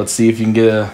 Let's see if you can get a.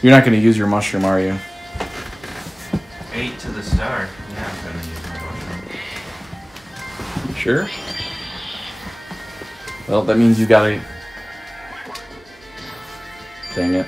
You're not going to use your mushroom, are you? Eight to the star. Yeah, I'm gonna use my mushroom. Sure. Well, that means you gotta. Dang it.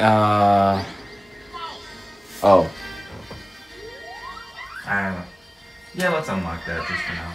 Uh. Oh. I don't know. Yeah, let's unlock that just for now.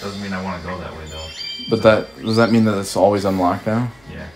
Doesn't mean I want to go that way though. But that does that mean that it's always unlocked now? Yeah.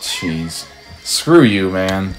Jeez. Screw you, man.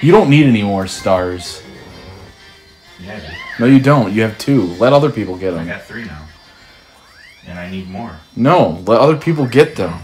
You don't need any more stars. Yeah. No, you don't. You have two. Let other people get them. I got three now. And I need more. No, let other people get them.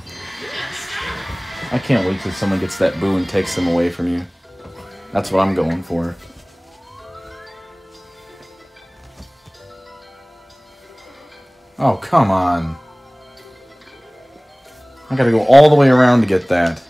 I can't wait till someone gets that boo and takes them away from you. That's what I'm going for. Oh, come on. I gotta go all the way around to get that.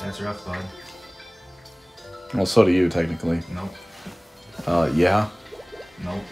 That's rough, bud. Well, so do you, technically. Nope. Uh, yeah. Nope.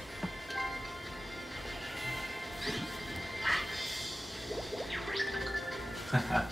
uh,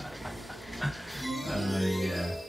yeah.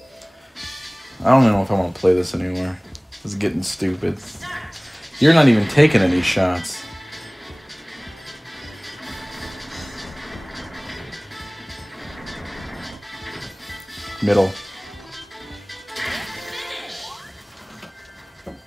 I don't even know if I want to play this anymore. It's getting stupid. You're not even taking any shots. Middle.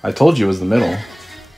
I told you it was the middle,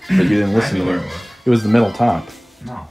but you didn't listen to me. it was. It was the middle top. No.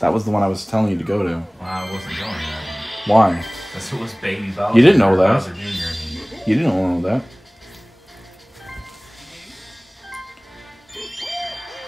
That was the one I was telling you to go to. Well, I wasn't going that one. Why? That's what was Baby Bowser. You didn't know that. Bowser Jr. You didn't know that.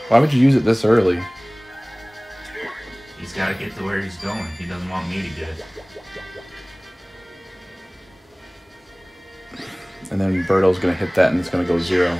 Why would you use it this early? He's got to get to where he's going. He doesn't want me to get it. And then Birdo's gonna hit that and it's gonna go zero.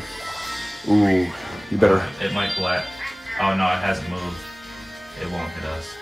Ooh, you better. It might black. Oh no, it hasn't moved. It won't hit us.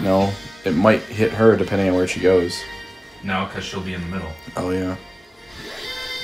No, it might hit her depending on where she goes. No, because she'll be in the middle. Oh yeah.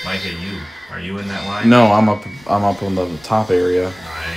Might hit you. Are you in that line? No, I'm up. I'm up on the top area. I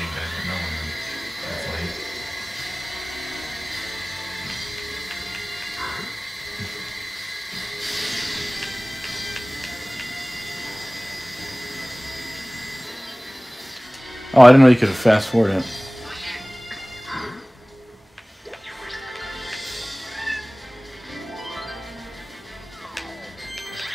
Oh, I didn't know you could have fast forward it.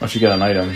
Oh, she got an item.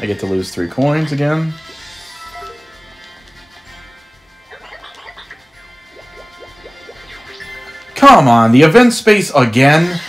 I get to lose three coins again. Come on, the event space again?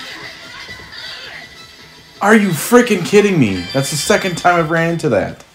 Are you freaking kidding me? That's the second time I've ran into that.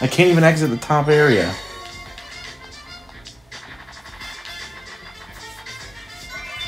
I can't even exit the top area.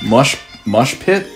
Mush mush pit?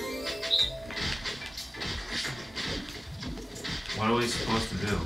What are we supposed to do?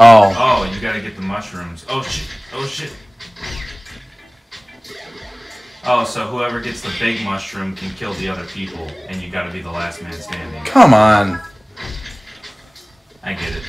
Oh, Oh, you gotta get the mushrooms. Oh shit. Oh shit. Oh, so whoever gets the big mushroom can kill the other people, and you gotta be the last man standing. come on. I get it.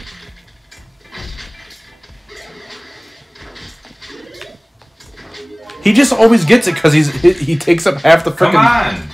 He just always gets it because he's he, he takes up half the Come freaking. on!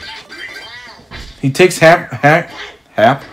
He takes half half half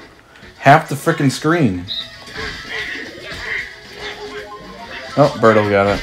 half the freaking screen. Oh, Berto got it.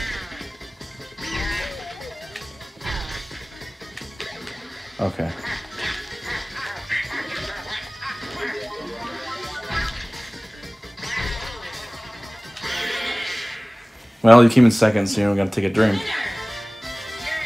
Well, you came in second, so you're gonna take a drink.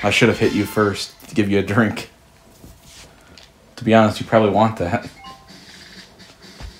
I should have hit you first to give you a drink. To be honest, you probably want that.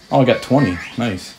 Oh, I got 20. Nice.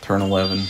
Turn 11.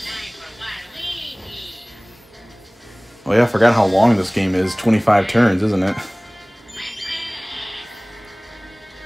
Oh yeah, I forgot how long this game is. 25 turns, isn't it?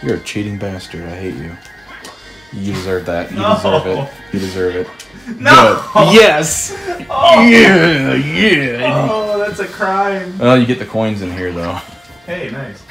You're a cheating bastard. I hate you. You deserve that. You No. deserve it. You deserve it. No! Good. Yes! Oh! Yeah, yeah. Oh, that's a crime. Well, you get the coins in here, though. Hey, nice.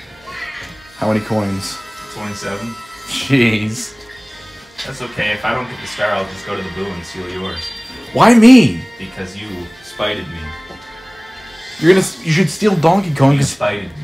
How many coins? 27. Jeez. That's okay. If I don't get the star, I'll just go to the boo and steal yours. Why me? Because you spited me. You're gonna. You should steal Donkey Kong You spited me.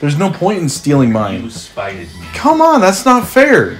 There's no point in stealing mine. You spited me. Come on, that's not fair.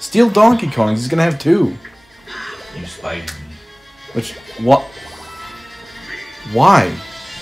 Steal Donkey Kong. He's gonna have two. You spited me. Which what? Why?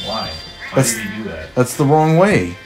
Why? Why That's- did you do that? That's the wrong way.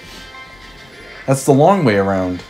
That's the long way around.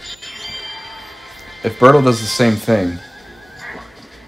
If Bertle does the same thing,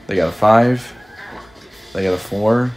they got a five, they got a four,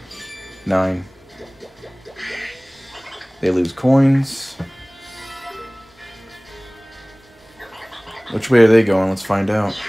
nine. They lose coins. Which way are they going? Let's find out.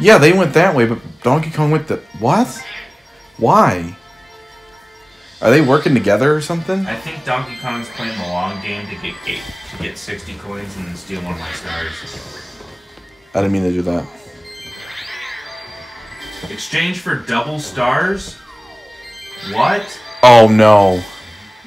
Yeah, they went that way, but Donkey Kong went the what? Why? Are they working together or something? I think Donkey Kong's playing the long game to get eight, to get 60 coins and then steal one of my stars. I didn't mean to do that. Exchange for double stars? What? Oh no.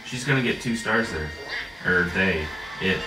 She's gonna get two stars there. Or they. It.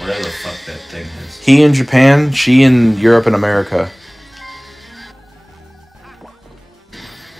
Whatever the fuck that thing is. He in Japan, she in Europe and America.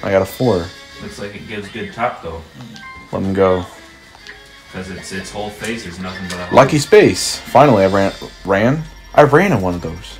I got a four. Looks like it gives good top though. Let him go. Because its its whole face is nothing but a Lucky space. Finally, I ran. Ran. I ran in one of those.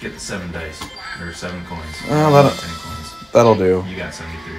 Get the seven dice. Or seven coins. Oh, that'll- coins. That'll do. You got 73.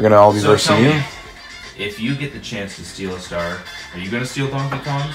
We're gonna all be So tell you. me, if you get the chance to steal a star, are you gonna steal Donkey Kong's?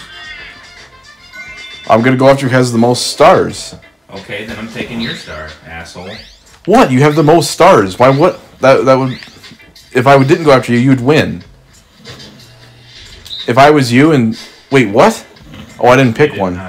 I'm gonna go after who has the most stars. Okay, then I'm taking your star, asshole. What? You have the most stars. Why? What? That that would. If I didn't go after you, you'd win. If I was you and wait, what? Oh, I didn't pick did one.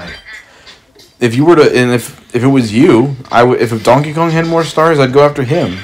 If you were to, and if if it was you, I would. If Donkey Kong had more stars, I'd go after him.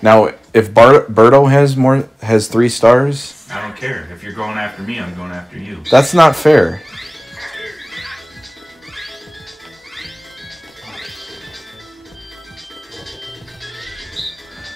Now, if Bart, Birdo has more, has three stars, I don't care. If you're going after me, I'm going after you. that's not fair.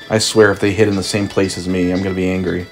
I swear, if they hit in the same place as me, I'm gonna be angry.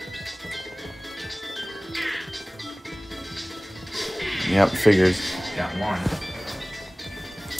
Yep, figures. Got one.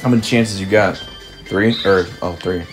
How many chances you got? Three? Or, oh, three.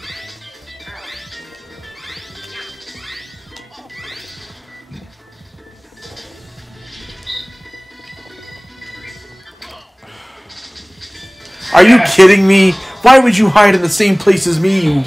Are you kidding me? Why would you hide in the same place as me? you-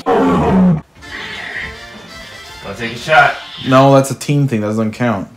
Go take a shot. No, that's a team thing. That doesn't count.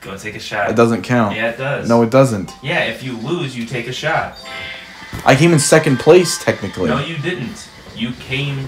Go take a shot. It doesn't count. Yeah, it does. No, it doesn't. Yeah, if you lose, you take a shot. I came in second place, technically. No, you didn't. You came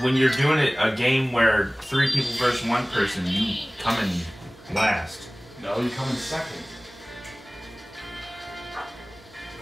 when you're doing it a game where three people versus one person. You come in last. No, you come in second.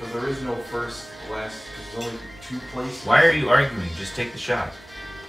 Because there is no first, last, because there's only two places. Why are you arguing? Just take the shot.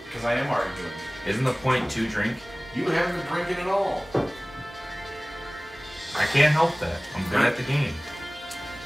Because I am arguing. Isn't the point to drink? You haven't been drinking at all. I can't help that. I'm good at the game.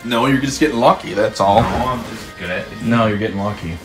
No, you're just getting lucky, that's all. No, I'm just good at the game. No, you're getting lucky.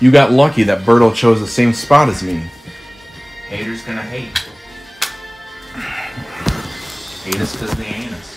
You got lucky that Berto chose the same spot as me. Haters gonna hate. Hate us because they ain't us.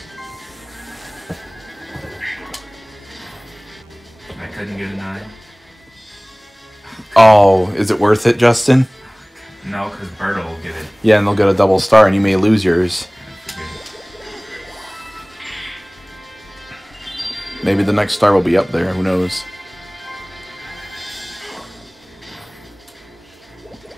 Couldn't get a nine. Oh, is it worth it, Justin? No, because Berto will get it. Yeah, and they'll get a double star, and you may lose yours. Maybe the next star will be up there. Who knows?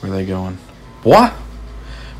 Where are they going? What?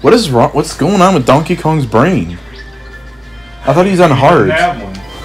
What is wrong? What's going on with Donkey Kong's brain? I thought he was on hard.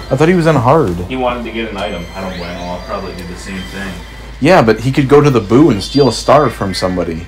He doesn't have one. I thought he was on hard. He wanted to get an item. I don't blame him. I'll probably do the same thing. Yeah, but he could go to the boo and steal a star from somebody.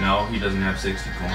No, he doesn't have 60 coins.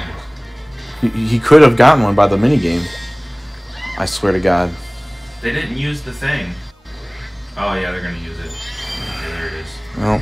He, he could have gotten one by the minigame. I swear to God. They didn't use the thing. Oh, yeah, they're gonna use it. Okay, there it is. Well,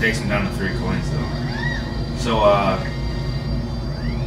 Takes him down to three coins, though. So, uh.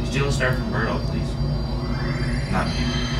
Steal a star from Birdo, please. Not me.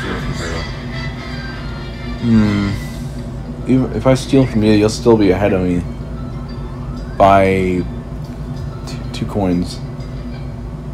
Steal from Birdo. Hmm. Even if I steal from you, you'll still be ahead of me by two, two coins.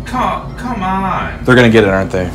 Come, come on. They're gonna get it, aren't they?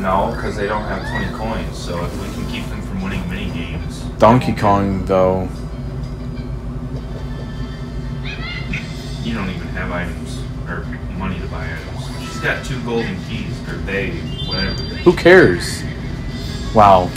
No, because they don't have 20 coins. So if we can keep them from winning mini games. Donkey Kong, though. You don't even have items or money to buy items. She's got two golden keys, or they, whatever. Who cares? Wow.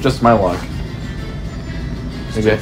Just my luck. Maybe I-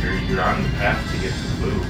You're, you're on the path to get to the blue.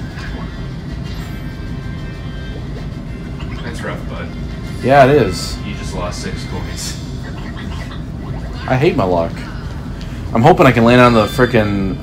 That's rough, bud. Yeah, it is. You just lost six coins. I hate my luck. I'm hoping I can land on the frickin'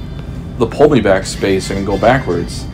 the pull me back space and go backwards.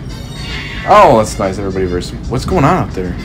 Oh, that's nice. Everybody versus. What's going on up there?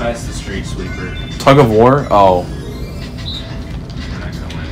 That's the street sweeper. Tug of war? Oh. We're not gonna win.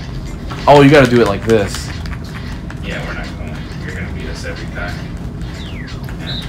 Oh, you gotta do it like this. Yeah, we're not gonna. You're gonna beat us every time. Yeah.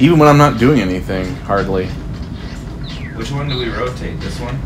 Even when I'm not doing anything, hardly. Which one do we rotate? This one?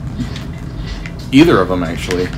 Either of them, actually.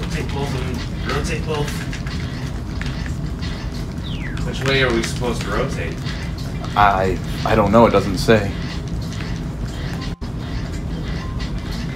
Rotate both of them. Rotate both. Which way are we supposed to rotate? I I don't know. It doesn't say.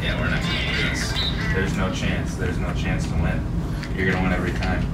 Yeah, we're not gonna win this. There's no chance. There's no chance to win. You're gonna win every time.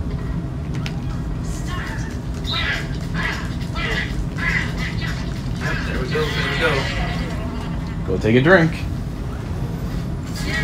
There we go. There we go. Go take a drink.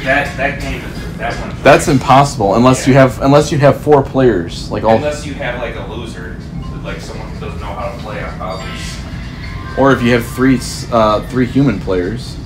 That that game is that one. That's impossible unless you have unless you have four players. Like all, Unless you have like a loser, like someone who doesn't know how to play on hobbies. or if you have three uh, three human players.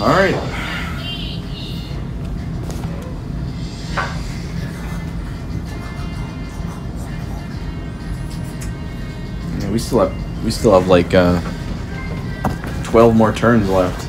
All right. Yeah, we still have we still have like uh, twelve more turns left.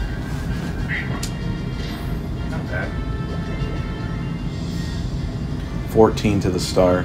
14 to the star.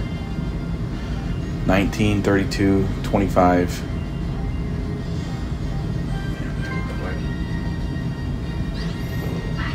19, 32, 25.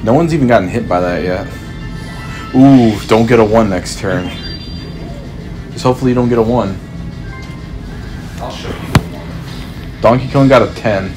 No one's even gotten hit by that yet. Ooh, don't get a 1 next turn. Just hopefully you don't get a 1. I'll show you one. Donkey Kong got a 10.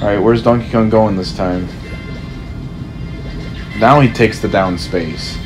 Alright, where's Donkey Kong going this time? Now he takes the down space.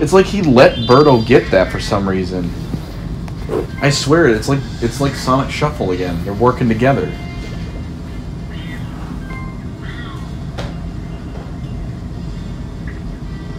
It's like he let Birdo get that for some reason. I swear it's like it's like Sonic Shuffle again. They're working together.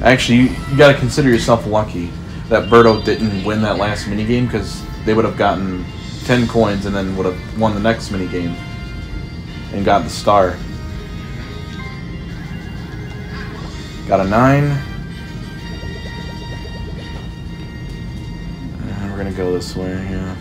Actually, you, you got to consider yourself lucky that Birdo didn't win that last minigame because they would have gotten 10 coins and then would have won the next mini game and got the star. Got a 9. And we're going to go this way, yeah.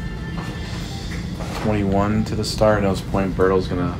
21 to the star. At this point, going to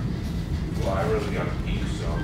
Well, I really got a piece, so I'm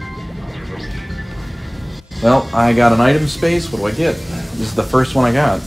gonna go pee. Well, I got an item space. What do I get? This is the first one I got.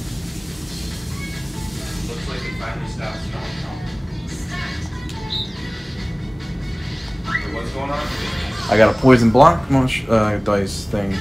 I got a poison block uh, dice thing.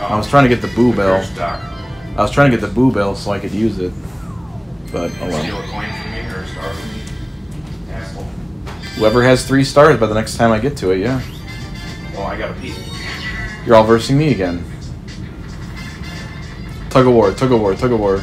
I was Oh, trying to get the boo bell. I was trying to get the boo bell so I could use it. But, oh Steal well. a coin from me or a star from me? Asshole. Whoever has three stars by the next time I get to it, yeah. Well, I got a piece. You're all versing me again. Tug of war, tug of war, tug of war.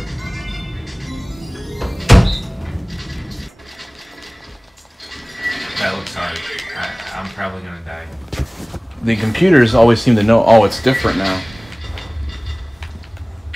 The computers always seem to know, oh, it's different now.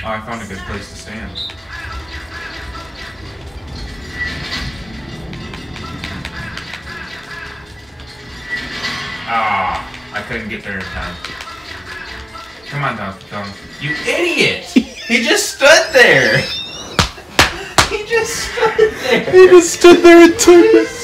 Oh, I found a good place to stand. Ah, I couldn't get there in time. Come on, Donkey Kong. You idiot! he just stood there! He just stood there. He just stood there and took it.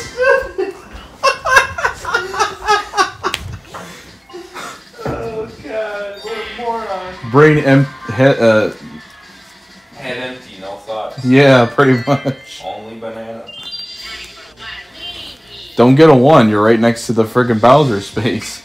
Oh god, what a moron. Brain em- he- uh, Head empty, no thoughts. yeah, pretty much. Only banana. Don't get a one. You're right next to the friggin' Bowser space.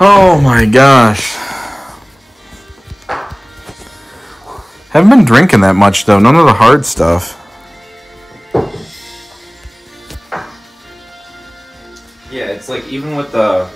Oh my gosh. Haven't been drinking that much though. None of the hard stuff. It's like even with the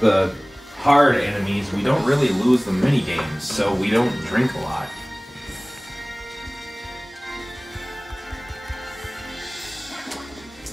the hard enemies, we don't really lose the mini games, so we don't drink a lot.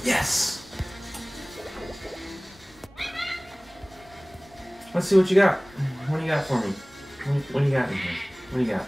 Yes. Let's see what you got. What do you got for me? What, do you got in here? What do you got?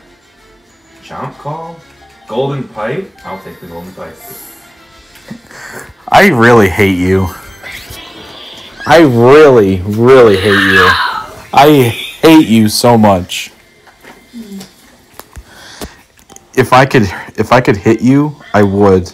Chomp call? Golden pipe? I'll take the golden pipe. I really hate you. I really, really hate you. I hate you so much. If I could if I could hit you, I would.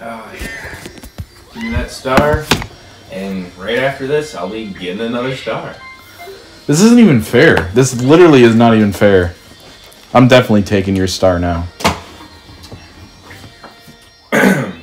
Oh yeah. Give me that star, and right after this, I'll be getting another star. This isn't even fair. This literally is not even fair. I'm definitely taking your star now. and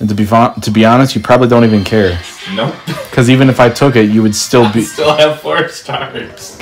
to be to be honest, you probably don't even care. Nope. Because even if I took it, you would still be. Still have four stars.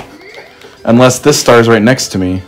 Unless this star's right next to me.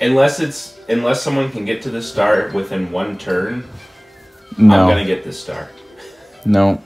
Unless it's unless someone can get to the star within one turn, No. I'm gonna get this star. No.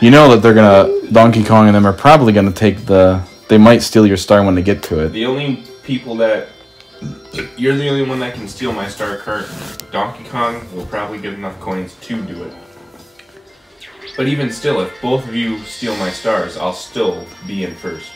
You know that they're gonna Donkey Kong and them are probably gonna take the. They might steal your star when they get to it. The only people that you're the only one that can steal my star currently. Donkey Kong will probably get enough coins to do it. But even still, if both of you steal my stars, I'll still be in first.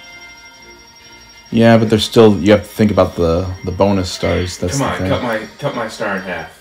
Yeah, but there's still you have to think about the the bonus stars. That's Come on, the thing. cut my cut my star in half.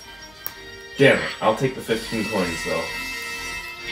Damn it! I'll take the fifteen coins though.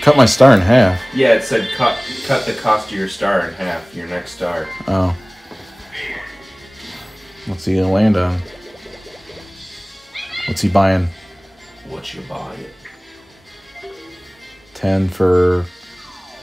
Cut my star in half. Yeah, it said cut cut the cost of your star in half. Your next star. Oh. What's he gonna land on? What's he buying? What you buying? 10 for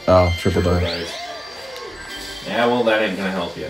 oh, triple, triple dice. dice. Yeah, well, that ain't gonna help you.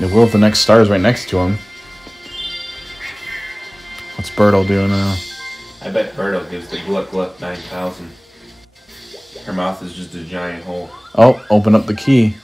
it will if the next star is right next to him. What's Bertle doing now? I bet Bertle gives the Gluck Gluck 9000. Her mouth is just a giant hole. Oh, open up the key.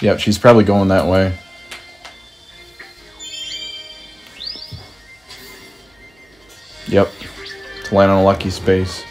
Yep, she's probably going that way. Yep. To land on a lucky space.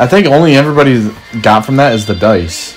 I think only everybody got from that is the dice.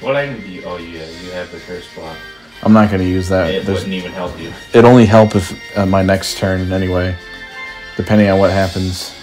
What item do you? Oh yeah, you have the curse block. I'm not going to use that. It There's- wouldn't even help you. It only help if uh, my next turn anyway, depending on what happens.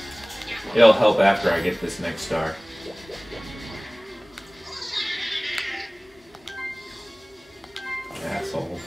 It'll help after I get this next star. Asshole.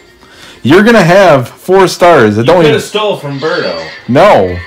You're gonna have four stars. It You don't could even, have stole from Birdo. no.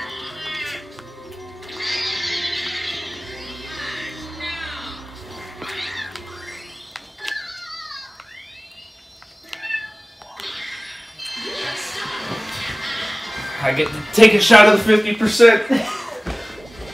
Take a shot of the fifty percent.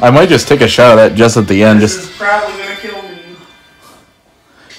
I might just take a shot of that just at the end. This Just is probably gonna kill me.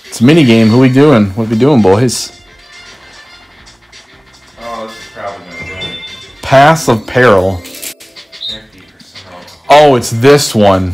it's a mini game. Who we doing? What we doing, boys? Oh, this is probably gonna kill me. Pass of peril. Fifty percent. Oh, it's this one.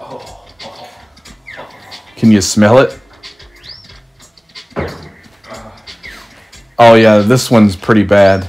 Oh, oh, oh. Can you smell it? Uh. Oh yeah, this one's pretty bad.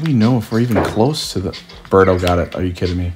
Do we know if we're even close to the? Birdo got it. Are you kidding me?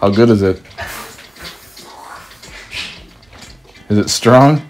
How good is it? Is it strong?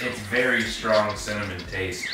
It's very strong cinnamon taste.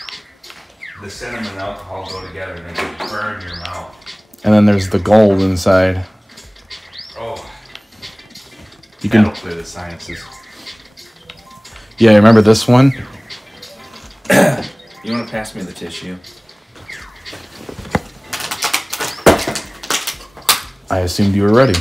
The cinnamon and alcohol go together and they burn your mouth. And then there's the gold inside. You can the sinuses. Yeah, remember this one? You want to pass me the tissue? I assumed you were ready.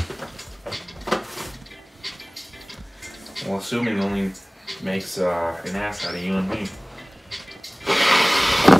Well, assuming only makes uh, an ass out of you and me.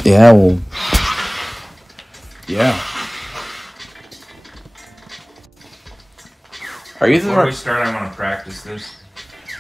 Yeah, well Yeah. Are either of Before our we start, I want to practice this.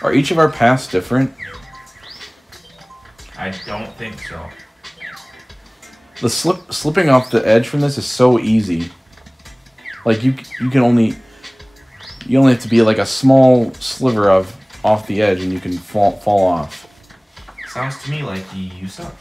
are each of our paths different? I don't think so. The slip slipping off the edge from this is so easy. Like you you can only you only have to be like a small sliver of off the edge and you can fall fall off. Sounds to me like you suck.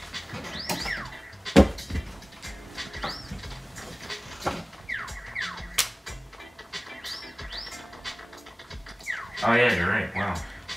Oh yeah, you're right. Wow.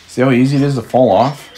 See how easy it is to fall off?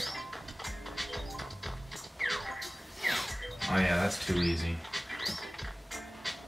Oh yeah, that's too easy.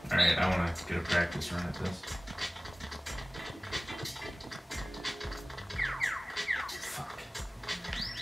Alright, I want to get a practice run at this. Fuck.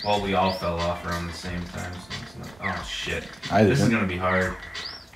Well, we all fell off around the same time, so it's not. Oh shit. I This is didn't. gonna be hard.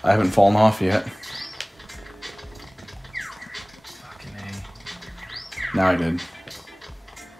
I haven't fallen off yet. Fucking A. Now I did.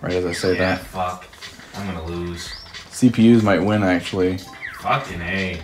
Right as I say yeah, that. fuck. I'm gonna lose. CPUs might win actually. Fucking A.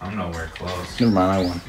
I'm nowhere close. Never mind, I won.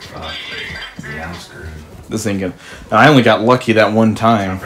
Fuck. Yeah, I'm screwed. This ain't gonna. I only got lucky that one I'm time.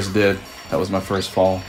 Just did. That was my first fall.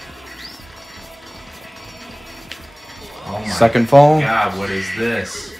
Oh my Second fall, God, what is this?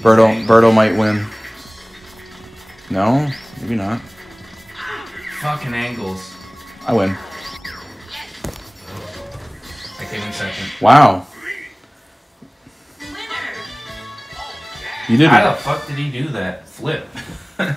Birdo Dang. Birdo might win. No, maybe not. Fucking angles. I win. I came in second. Wow, Winner. you did How it. the fuck did he do that? Flip. I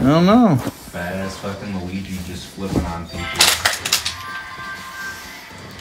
don't know. Badass fucking Luigi just flipping on people.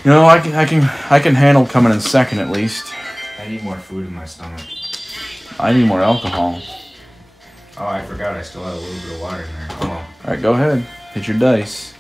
You know, I can, I can, I can handle coming in second at least. I need more food in my stomach. I need more alcohol. Oh, I forgot I still had a little bit of water in there. Hold on. All right, go ahead. Hit your dice.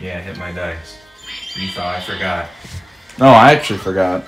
Yeah, hit my dice. You thought I forgot. No, I actually forgot.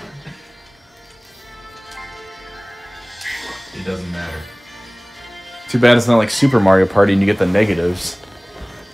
It doesn't matter. Too bad it's not like Super Mario Party and you get the negatives.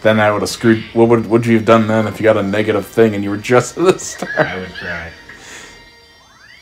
Then I would have screwed. What would would you have done then if you got a negative thing and you were just at the start? I would cry.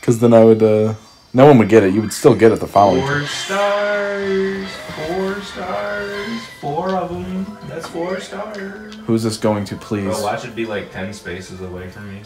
Because then I would. uh No one would get it. You would still get it the following. Four stars. Four stars. Four of them. That's four stars. Who's this going to, please? Bro, watch it be like 10 spaces away from me.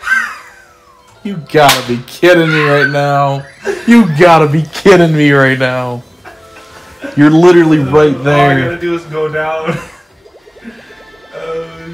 You gotta be kidding me right now. You gotta be kidding me right now. You're literally right there. All I gotta do is go down. oh,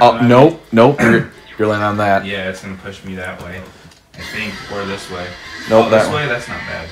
Oh, nope, nope. You're, you're laying on that. Yeah, it's gonna push me that way. I think, or this way. Nope, oh, that this one. way, that's not bad.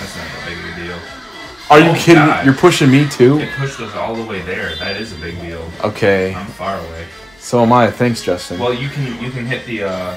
That's not a big of a deal. Are you Oh, kidding? God. You're pushing me too? It pushed us all the way there. That is a big deal. Okay. I'm far away. So am I. Thanks, Justin. Well, you can you can hit the uh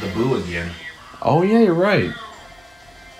the boo again. Oh, yeah, you're right.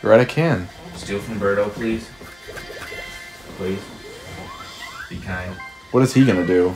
You're right, I can. Steal from Birdo, please. Please. Be kind. What is he gonna do?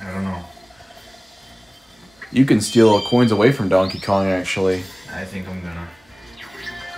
I don't know. You can steal coins away from Donkey Kong, actually. I think I'm gonna.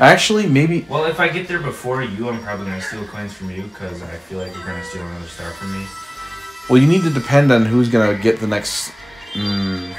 Actually, maybe. Well, if I get there before you, I'm probably gonna steal coins from you because I feel like you're gonna steal another star from me. Well, you need to depend on who's gonna get the next. Mm,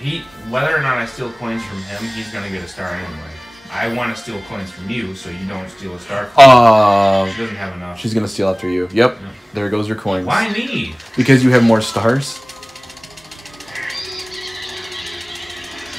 He, whether or not I steal coins from him, he's gonna get a star anyway. I want to steal coins from you, so you don't steal a star. From uh, She doesn't have enough. she's gonna steal after you. Yep. Yeah. There goes your coins. Why me? Because you have more stars.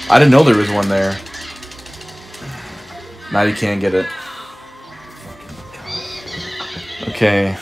I didn't know there was one there. Now you can't get it. Okay.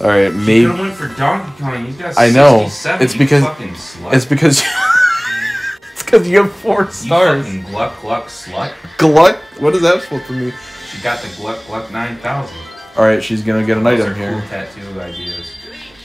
All right, You maybe could went for Donkey Kong. You got I know. It's because- slut. it's because it's because you have four You stars. fucking gluck gluck slut. Gluck. What is that supposed to mean? She got the gluck gluck nine thousand. All right, she's gonna get an Those item here. cool tattoo ideas.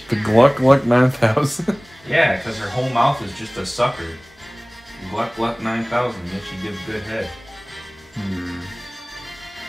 The Gluck Gluck nine thousand. Yeah, because her whole mouth is just a sucker. Gluck Gluck 9000, yet she gives good head. Hmm.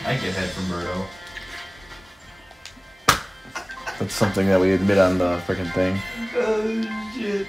I get head from Birdo. That's something that we admit on the freaking thing. Oh, shit.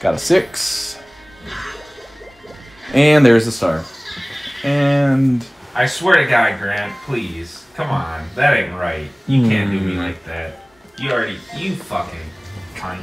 Got a six. And there's a star. And I swear to God, Grant, please. Come on. That ain't right. You can't do me mm. like that. You already. You fucking cunt.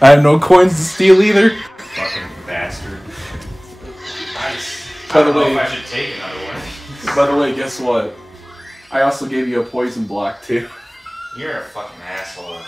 I have no coins to steal either. Fucking bastard. I, just, By I don't the know way- if I should take another one. By the way, guess what? I also gave you a poison block too. You're a fucking asshole.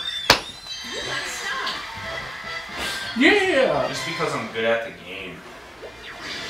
Yeah. Just because I'm good at the game.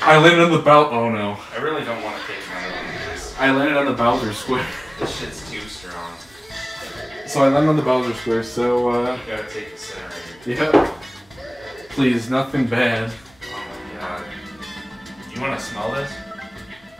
I landed on the Bow. Oh no. I really don't want to take my of. I landed on the Bowser Square. This shit's too strong. So I landed on the Bowser Square. So uh, You gotta take the center. yeah. Please, nothing bad. Oh my god. You wanna smell this?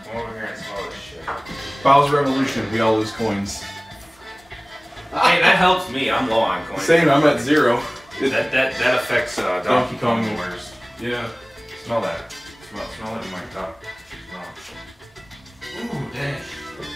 Come over here and smell this shit. Bowser Revolution. We all lose coins. Hey, that helps me. I'm low on coins. Same. I'm at zero. That that that affects uh, Donkey Kong. Wars. Yeah. Smell that. Smell smell it in my cup. Smell. Ooh, dang.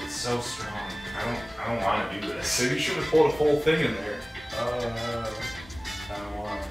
It's so strong. I don't I don't want to do this. So you should have pulled a full thing in there. Uh, I don't want.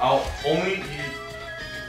I'll only you,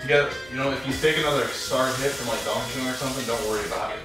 you get you know if you take another star hit from like Donkey or something, don't worry about it.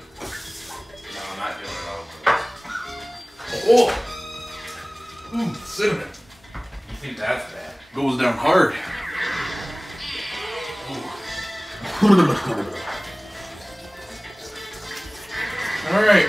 No, I'm not doing it all. Oh, ooh, cinnamon You think that's bad? goes down hard. All right.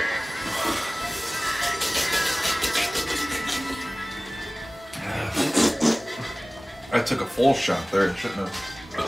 I took a full shot there. I shouldn't have. Boy.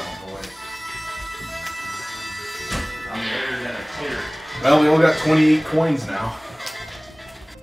I'm better than a titter. Well, we only got 28 coins now.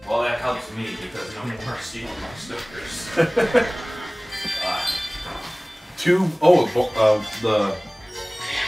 Well, that helps me because no more stealing my stickers. uh, Two oh, uh, the.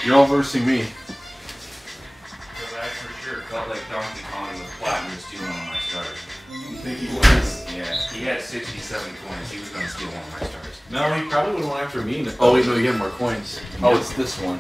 You're all versing me. Because I for sure felt like Donkey Kong was plotting to steal one of my stars. You think he was? Yeah, he had 67 coins. He was going to steal one of my stars. No, he probably would have went after me. Oh wait, no, you get more coins. Oh, it's this one.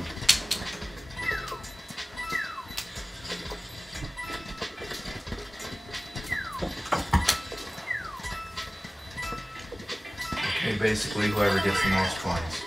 Basically whoever gets the most coins.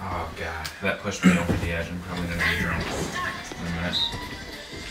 Oh god, that pushed me over the edge. I'm probably gonna be drunk in a minute.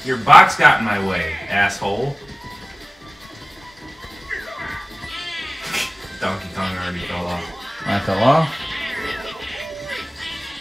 Your box got in my way, asshole. Donkey Kong already fell off. I fell off.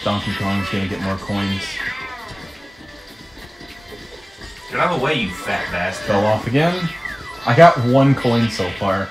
Donkey Kong's gonna get more coins. Get out of the way, you fat bastard. Fell off again. I got one coin so far.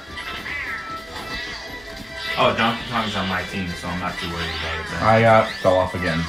Oh, Donkey Kong's on my team, so I'm not too worried about it then. I got fell off again.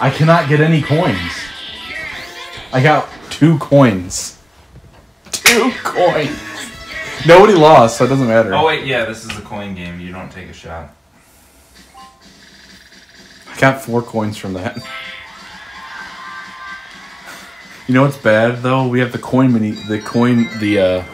I cannot get any coins. I got two coins. Two coins. Nobody lost, so it doesn't matter. Oh wait, yeah, this is a coin game. You don't take a shot. I got four coins from that. You know what's bad though? We have the coin mini, the coin, the uh,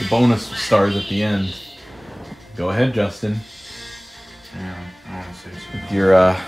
the bonus stars at the end. Go ahead, Justin. Yeah, I want to say so. Your uh,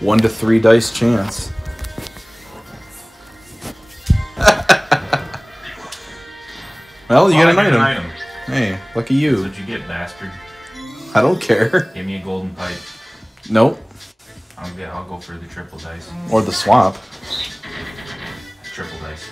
one to three dice chance. well, you Oh, get I an item. Hey, lucky you. what you get, bastard. I don't care. Give me a golden pipe. Nope. I'll get. I'll go for the triple dice. Or the swap. Triple dice.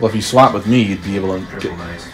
Well, if you swap with me, you'd be able to Triple get. dice.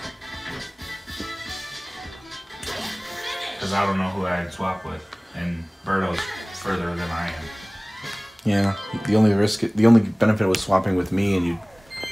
Because I don't know who I'd swap with. and Birdo's further than I am. Yeah. The only risk, the only benefit was swapping with me, and you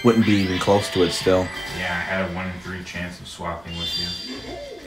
wouldn't be even close to it still. Yeah, I had a one in three chance of swapping with you.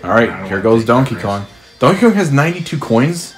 All right, here goes Donkey. Kong. Donkey Kong has 92 coins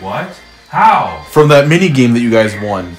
What? How? from that mini game that you guys won.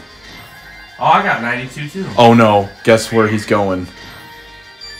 Oh, I got 92 too. Oh no! Guess where he's going?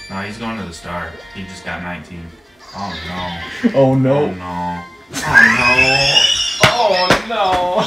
No, he's going to the star. He just got 19. Oh no. Oh no. Oh no! Oh no.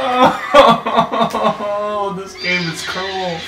Oh no. Oh, this game is cruel.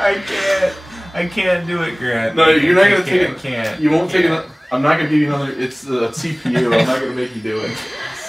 I can't. I can't do it, Grant. No, you're not gonna I take can't, it. Can't. You won't take Can't. it. I'm not gonna give you another. It's a CPU. I'm not gonna make you do it.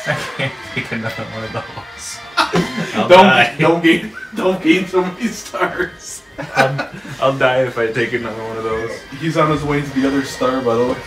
I can't take another one of those. Don't die. don't gain don't gain so many stars. I'll, I'll die if I take another one of those. He's on his way to the other star, by the way.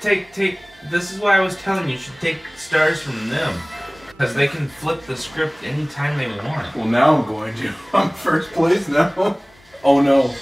Take, take. This is why I was telling you, you should take stars from them. Because they can flip the script anytime they want. Well, now I'm going to. I'm first place now. Oh no.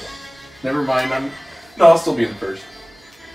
Never mind. I'm. No, I'll still be in first.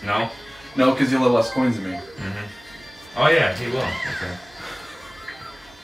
No? No, because you'll have less coins than me. Mm-hmm. Oh, yeah, he will. Okay.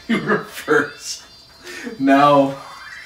You were first. Now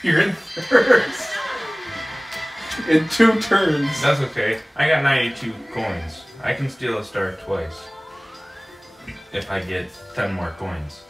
you're in first. In two turns. That's okay. I got 92 coins. I can steal a star twice. If I get 10 more coins.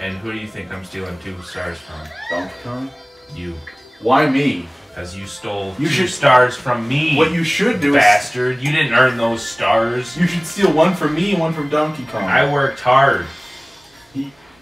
And who do you think I'm stealing two stars from? Donkey Kong. You. Why me? Because you stole You two should- stars from me. What you should do bastard. You didn't earn those stars. you should steal one from me and one from Donkey Kong. I worked hard.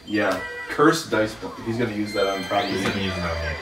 yeah. Cursed dice. bo- He's gonna use that on probably. He's gonna use it on me.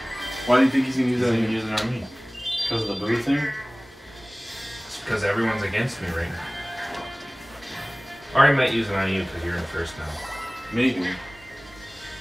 Why do you think he's gonna use He's that? gonna use it on me. Because of the boo thing. It's because everyone's against me right now. Or he might use it on you because you're in first now. Maybe.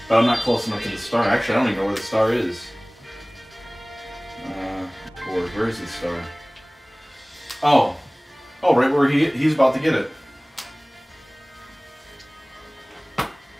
But I'm not close enough to the star. Actually, I don't even know where the star is. Uh, or where is the star? Oh. Oh, right where he he's about to get it.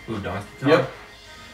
Who, Donkey Kong? Yep.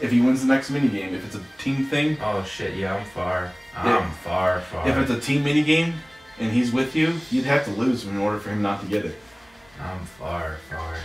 If he wins the next mini game, if it's a team thing, Oh shit, yeah, I'm far. I'm far, far. if it's a team mini game and he's with you, you'd have to lose in order for him not to get it. I'm far, far.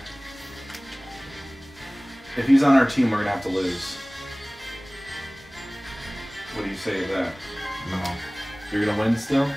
If he's on our team, we're gonna have to lose. What do you say to that? No. You're gonna win still?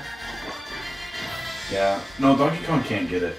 Yeah. No, Donkey Kong can't get it.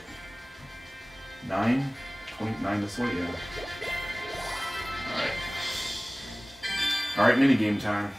Nine? Twenty-nine this way, yeah. Alright. Alright, minigame time.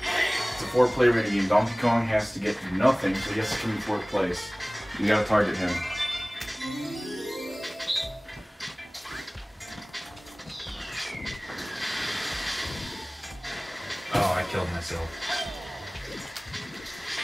It's a four-player minigame. Donkey Kong has to get nothing, so he has to come in fourth place. You gotta target him. Oh, I killed myself.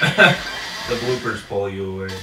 the bloopers pull you away.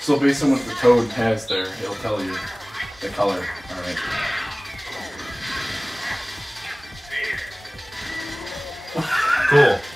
So based on what the toad has there, it'll tell you the color. Alright.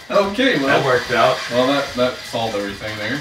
Okay, That worked out. well that, that solved everything there.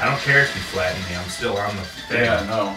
I don't care if you flatten me. I'm still on the thing. Yeah, no.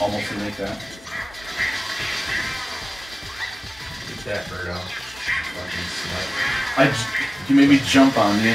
Almost to make that. Get that bird out. Fucking slut. I, j- you made me jump on you.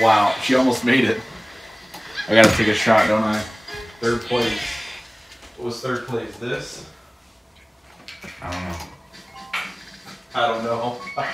Wow, she almost made it. I gotta take a shot, don't I? Third place. What was third place? This? I don't know. I don't know.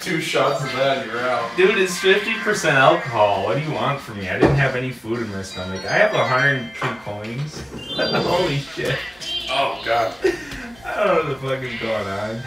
Two shots of that you're out. Dude, it's 50% alcohol. What do you want from me? I didn't have any food in my stomach. I have 102 coins. Holy shit. Oh god. I don't know what the fuck is going on.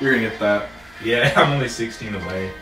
You're gonna get that. yeah, I'm only 16 away.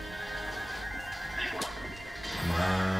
Come on.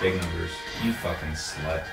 Big numbers. You fucking slut.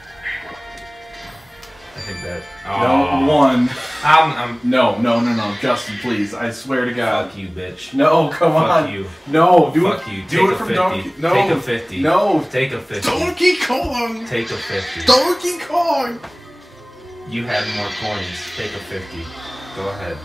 I think that. No, Oh. one. I'm, I'm. No, no, no, no. Justin, please. I swear to God. Fuck you, bitch. No, come Fuck on. you. No, do Fuck it. you. Do Take it a from 50. Donkey. No. Take a 50. No. Take a 50. Donkey Kong. Take a 50. Donkey Kong. You have more coins. Take a 50. Go ahead.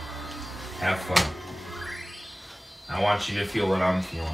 Have fun. I want you to feel what I'm feeling.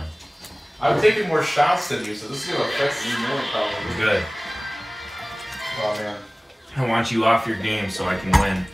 I'm taking more shots than you, so this is gonna affect you more probably. Good. Oh man. I want you off your game so I can win.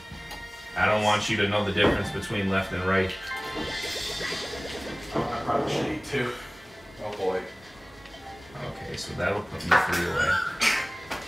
I don't want you to know the difference between left and right. I probably should eat too. Oh boy. Okay, so that'll put me three away.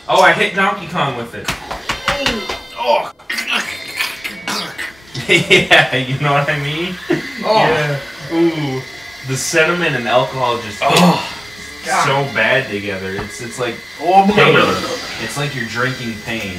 Oh, I hit Donkey Kong with it. Oh, yeah, you know what I mean? Oh. Yeah. Ooh. The cinnamon and alcohol just oh, so bad together. It's it's like oh, pain. boy. It's like you're drinking pain.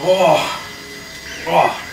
oh, oh.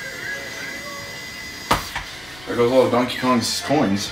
There goes all of Donkey Kong's coins.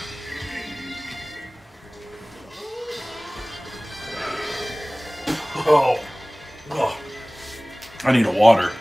Oh, oh. I need a water.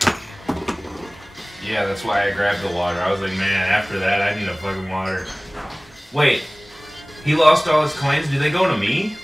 Yeah, that's why I grabbed the water. I was like, man, after that, I need a fucking water. Wait, he lost all his coins. Do they go to me?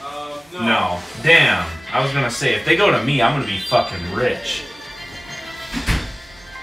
Uh, No. Damn. I was gonna say, if they go to me, I'm gonna be fucking rich.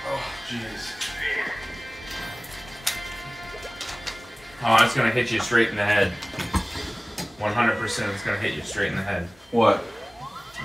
Oh, jeez. Oh, it's gonna hit you straight in the head. 100% it's gonna hit you straight in the head. What?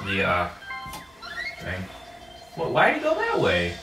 The, uh, thing. What, why'd he go that way?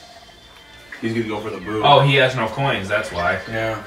He's gonna go for the boo. Oh, he has no coins, that's why. yeah.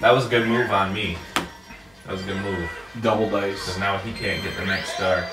That was a good move on me. That was a good move. Double dice. Because now he can't get the next star.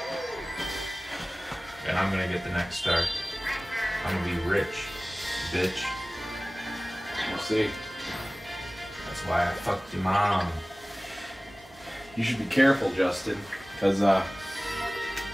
And I'm gonna get the next star. I'm gonna be rich, bitch. We'll see. That's why I fucked your mom. You should be careful, Justin, because uh,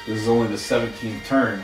this is only the 17th turn,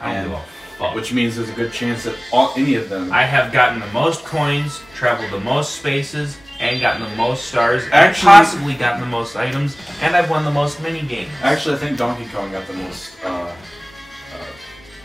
I don't give a fuck. which means there's a good chance that all, any of them. I have gotten the most coins, traveled the most spaces, and gotten the most stars, and Actually- possibly gotten the most items, and I've won the most mini games. Actually, I think Donkey Kong got the most. Uh,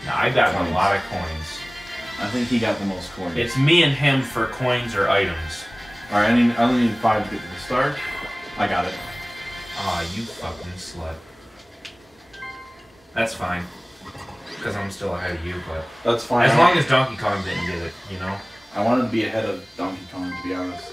Now I got a lot of coins. I think he got the most coins. It's me and him for coins or items. All right, I need. I only need five to get to the start. I got it. Aw, you fucking slut. That's fine. Because I'm still ahead of you, but. That's fine. As long as Donkey Kong didn't get it, you know? I wanted to be ahead of Donkey Kong, to be honest.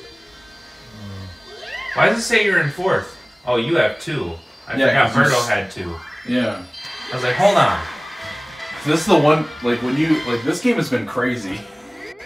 Why does it say you're in fourth? Oh, you have two. I Yeah, forgot 'cause you Birdo had two. Yeah. I was like, hold on. This is the one. Like when you like this game has been crazy.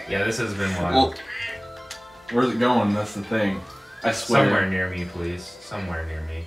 Yeah, this has been one. Well, where's it going? That's the thing. I swear. Somewhere near me, please. Somewhere near me.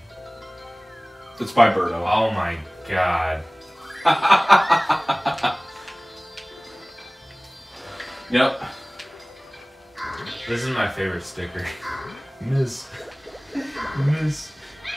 It's by Birdo. Oh my god. Yep. This is my favorite sticker. Miss. Miss.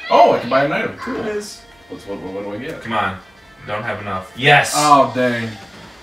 Oh, I can buy an item. Cool. What's what? What, what do I get? Come on. Don't have enough. Yes! Oh dang.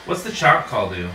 What's the chomp call do?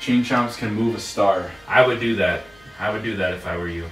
Chain Chomps can move a star. I would do that. I would do that if I were you.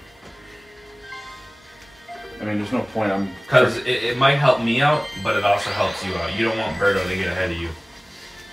I mean, there's no point. I'm. Because it, it might help me out, but it also helps you out. You don't want Birdo to get ahead of you.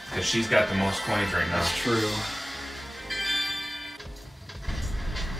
Because she's got the most coins right now. That's true.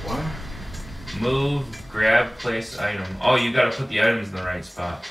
What? Move, grab, place item. Oh, you gotta put the items in the right spot.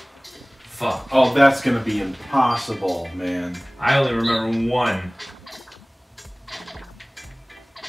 Fuck. Oh, that's gonna be impossible, man. I only remember one.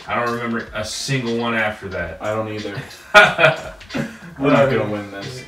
I don't remember a single one after that. I don't either. We're not gonna win this.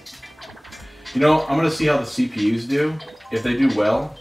You know, I'm gonna see how the CPUs do. If they do well,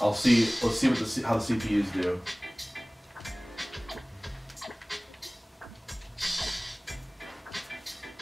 I'll see. Let's see what the how the CPUs do.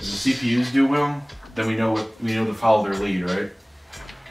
If the CPUs do well, then we know what we know to follow their lead, right?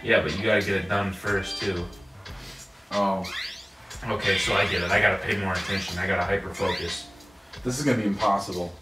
Yeah, but you gotta get it done first too. Oh, Okay, so I get it. I gotta pay more attention. I gotta hyper focus. this is gonna be impossible.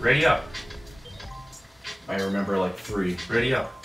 Ready up. I remember like three. Ready up.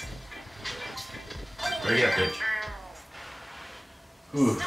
Ready up, bitch. Ooh,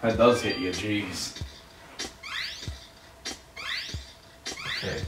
that does hit you. Jeez. Okay.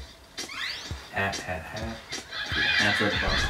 Hat, hat, hat. That's right across.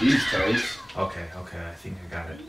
These toes. Okay, okay, I think I got it.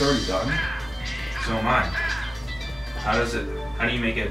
Already done. So am I. How does it? How do you make it?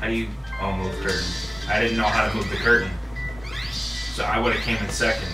How do you? Oh, move curtain. I didn't know how to move the curtain. So I would have came in second.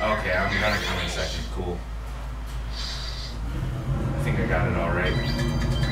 Okay, I'm gonna come in second. Cool. I think I got it all right.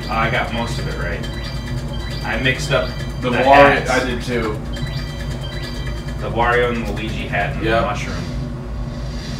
Oh, I got most of it right. I mixed up The, the, Wario. I did too. the Wario and Luigi hat and Yeah. the mushroom.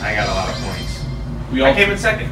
I got a lot of points. We I all came in second.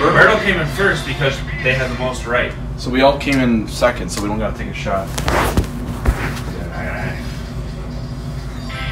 Roberto came in first because they had the most right. so we all came in second, so we don't gotta take a shot.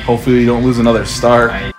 Hopefully, you don't lose another star. I,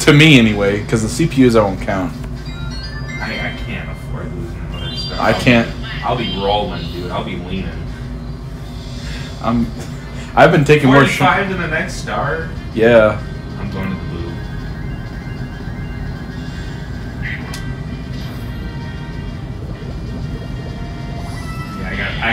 to me, anyway, because the CPUs I won't count. I, I can't afford losing another star. I I'll can't. Be, I'll be rolling, dude. I'll be leaning. I'm. I've been taking more shots. To the next star. Yeah. I'm going to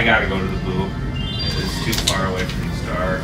I got. I gotta go to the blue. It's too far away from the star.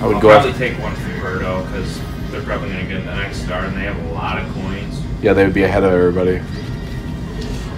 I would I'll go probably after. take one from Birdo because they're probably gonna get the next star, and they have a lot of coins. Yeah, they would be ahead of everybody.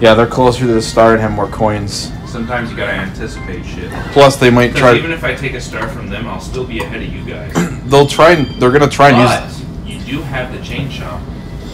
Yeah, they're closer to the star and have more coins. Sometimes you gotta anticipate shit. Plus, they might try. even if I take a star from them, I'll still be ahead of you guys. They'll try and they're gonna try and use. But you do have the chain chomp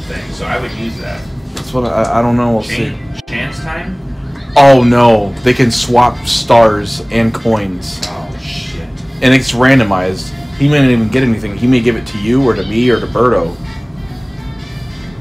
thing, so I would use that. That's what I, I don't know. We'll see. Chance time? Oh no, they can swap stars and coins, Oh shit. and it's randomized. He may not even get anything. He may give it to you or to me or to Birdo.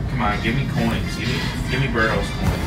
Come on, give me coins. Give me, give me Birdo's coins.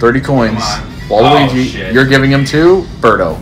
Thirty coins. Waluigi, Oh, you're giving him to Birdo.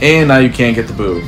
And now you can't get the boo.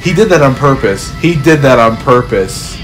He did that on purpose. He did that on purpose.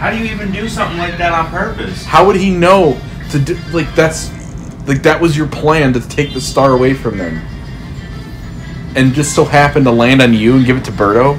How do you even do something like that on purpose? How would he know to do like that's like that was your plan to take the star away from them? And just so happened to land on you and give it to Birdo?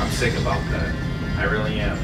I'm sick about that. I really am.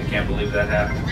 I can't believe that happened.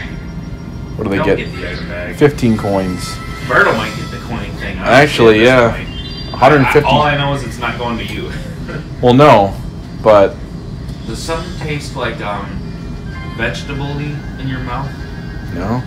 What do they Don't get? get the bag. 15 coins. Birdo might get the coin thing. honestly, Actually, yeah. point. 150. I- all I know is it's not going to you. Well, no, but Does something taste like um vegetable-y in your mouth? no.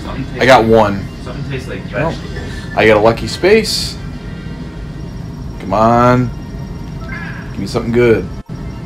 Something I got like, one. Something tastes like No. vegetables. I got a lucky space. Come on. Give me something good.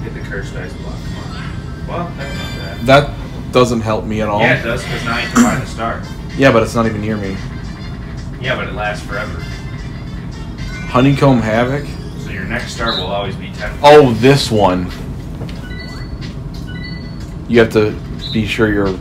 Get the cursed ice block. Come on. Well, that's not bad. That doesn't help me at all. Yeah, it does because now you can buy the star. Yeah, but it's not even near me. Yeah, but it lasts forever. Honeycomb Havoc. So your next star will always be ten. Oh, this one. You have to be sure you're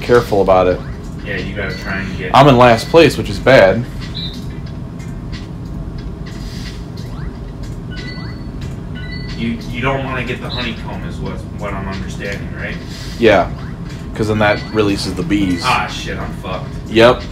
careful about it. Yeah, you gotta try and get. I'm in last place, which is bad. You you don't want to get the honeycomb, is what what I'm understanding, right? Yeah, because then that releases the bees. Ah, shit, I'm fucked. Yep.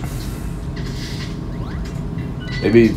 Maybe.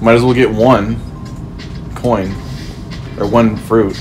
Might as well get one coin. Or one fruit.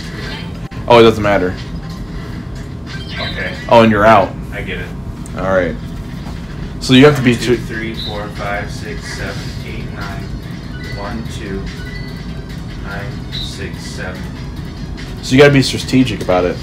Oh, it doesn't matter. Okay, Oh, and you're out. I get it. Alright. So you have to be. Two, Two, three, four, five, six, seven, eight, nine. One, two, nine, six, seven, so you gotta be strategic about it.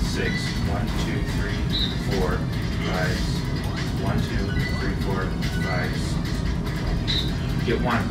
six. One, two, three, four, five. One, two, three, four, five. six. Get one.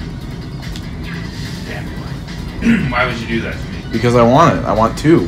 Damn. Why would you do that to? Because I want it. I want two.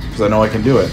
Because I know I can do it.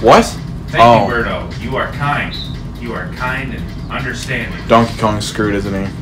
What? Thank oh. you, Birdo. You are kind. You are kind and understanding. Donkey Kong's screwed, isn't he?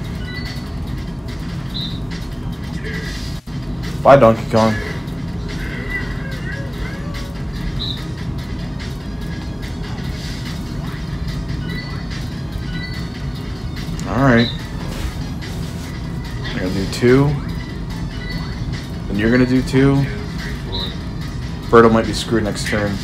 Bye, Donkey Kong. Alright. I'm gonna do two. And you're gonna do two. Two, three, four. Birdo might be screwed next turn.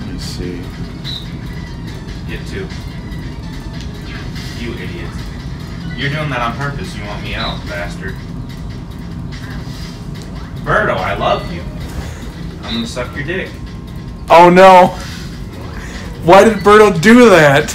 Let me see. Get two. You idiot. You're doing that on purpose. You want me out, bastard. Birdo, I love you. I'm gonna suck your dick. Oh no! Why did Birdo do that?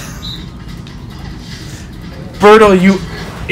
Birdo, you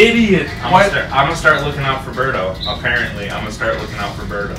idiot! I'm gonna, start, I'm gonna start looking out for Birdo. Apparently, I'm gonna start looking out for Birdo.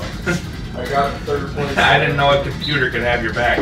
I got third place. I didn't know a computer could have your back.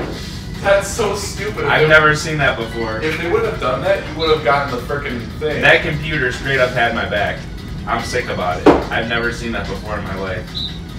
That's so stupid. I've never seen that before. If they wouldn't have done that, you would have gotten the freaking thing. That computer straight up had my back. I'm sick about it. I've never seen that before in my life.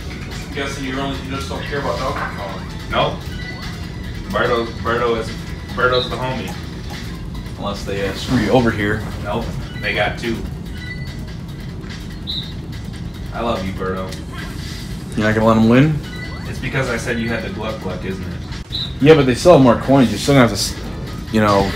I'm guessing you only you just don't care about Donkey Kong. Nope. Birdo, Birdo is Birdo's the homie. Unless they uh, screw you over here. Nope. They got two. I love you, Birdo. You're not gonna let them win? It's because I said you had the Gluck Gluck, isn't it? Yeah, but they still have more coins. You're still gonna have to, you know,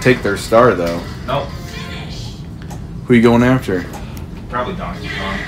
take their star though. Nope. Who you going after? Probably Donkey Kong.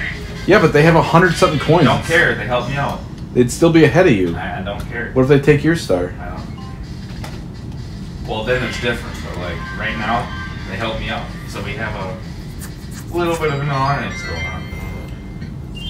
Yeah, but they have a hundred something coins. I Don't care. They helped me out. They'd still be ahead of you. I, I don't care. What if they take your star? I don't. Well, then it's different. But like right now, they help me out, so we have a little bit of an alliance going on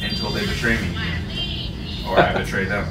until they betray me, or I betray them.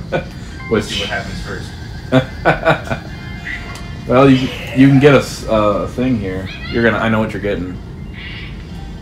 We'll see what happens first. well, you you can get a uh, a thing here. You're gonna. I know what you're getting.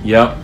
Yep.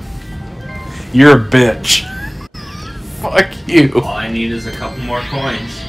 You're a bitch. Fuck you. All I need is a couple more coins.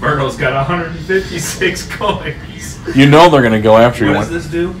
Birdo's got 156 coins. You know they're gonna go after you. What does this do?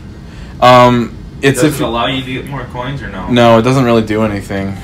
Um, it's Does if it allow you to get more coins or no? no, it doesn't really do anything.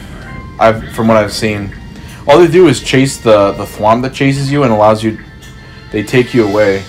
I've from what I've seen, all they do is chase the the thwomp that chases you and allows you. They take you away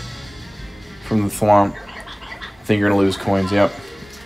from the thwomp. I think you're gonna lose coins. Yep.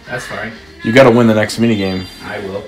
That's fine. You got to win the next minigame. I will.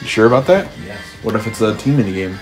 You sure about that? Yes. What if it's a team minigame?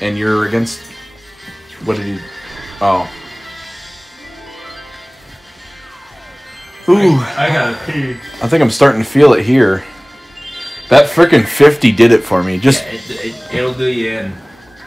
And you're against. What did you. Oh. Ooh. I gotta pee. I think I'm starting to feel it here. That frickin' 50 did it for me. Just. Yeah, it, it, it'll do you in.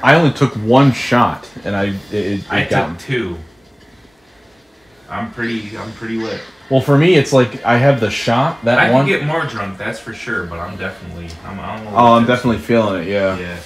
I only took one shot, and I. It, it I got took me. two. I'm pretty. I'm pretty lit. Well, for me, it's like I have the shot, that I one. can get more drunk, that's for sure. But I'm definitely. I'm. Oh, I'm oh, I'm definitely feeling it, yeah. Yeah.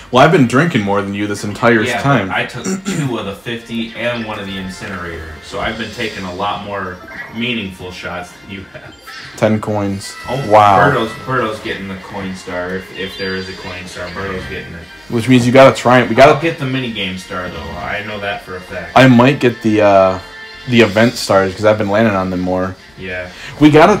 Well, I've been drinking more than you this entire yeah, time. I took two of the 50 and one of the incinerator, so I've been taking a lot more meaningful shots than you have. 10 coins. Oh, wow. Birdo's, Birdo's getting the coin star if, if there is a coin star. Birdo's getting it. Which means you gotta try it. We I'll gotta. get the mini game star though. I know that for a fact. I might get the uh, the event stars because I've been landing on them more. Yeah. We gotta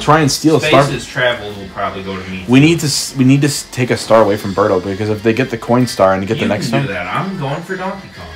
try and steal a star. Traveled will probably go to me. We need to we need to take a star away from Birdo because if they get the coin star and get you the next one, that. I'm going for Donkey Kong.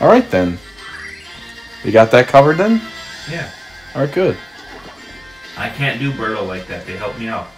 all right then. We got that covered then. Yeah. All right, good. I can't do Birdo like that. They help me out.